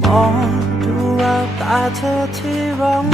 มองดูแววตาเธอที่ร้อง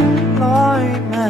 ลอยมา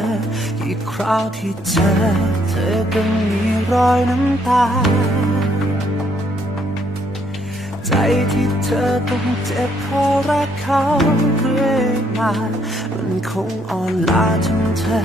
กี่คราวที่เจอเธอก็มีรอยน้ำตา ใจที่เธอต้องเจ็บเพราะรักเขาเรื่อยมามันคงอ่อนล้าจนเธอ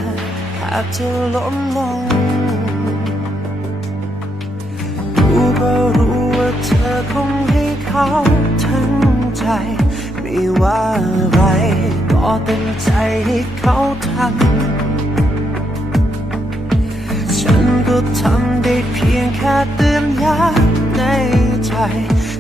แทบจะล้มลงดูก็รู้ว่าเธอคงให้เขา ว่าอะไร ก็เต็มใจให้เขาทำฉันก็ทำได้เพียงแค่เตือนย้ำในใจ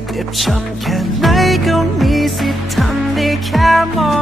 เจ็บช้ำแค่ไหนก็มีสิทธิ์ทำได้แค่มอ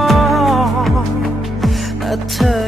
งแต่เธอ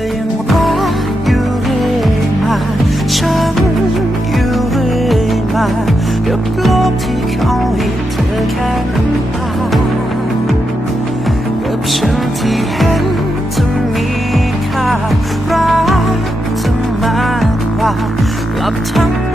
า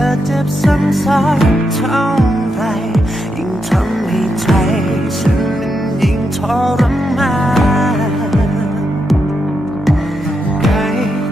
อเจ็บซ้ำๆเท่าไรยิ่งทำให้ใจฉันมันยิ่งทรมานใน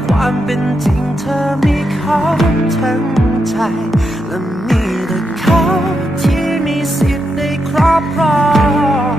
ความเป็นจริงเธอมีเขาทั้งใจ และมีแต่เขาที่มีสิทธิ์ได้ครอบครอง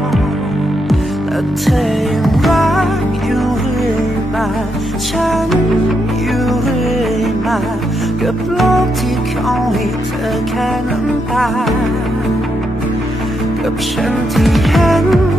แต่เธอยังรักอยู่เรื่อยมา ฉันอยู่เรื่อยมา กับโลกที่ เขาให้เธอแค่น้ำตา กับฉันที่เห็น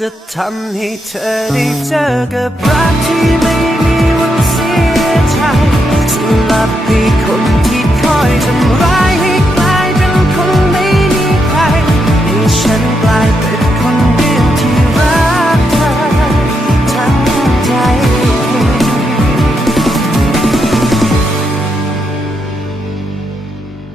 จะทำให้เธอได้เจอกับรักที่ไม่มีวัน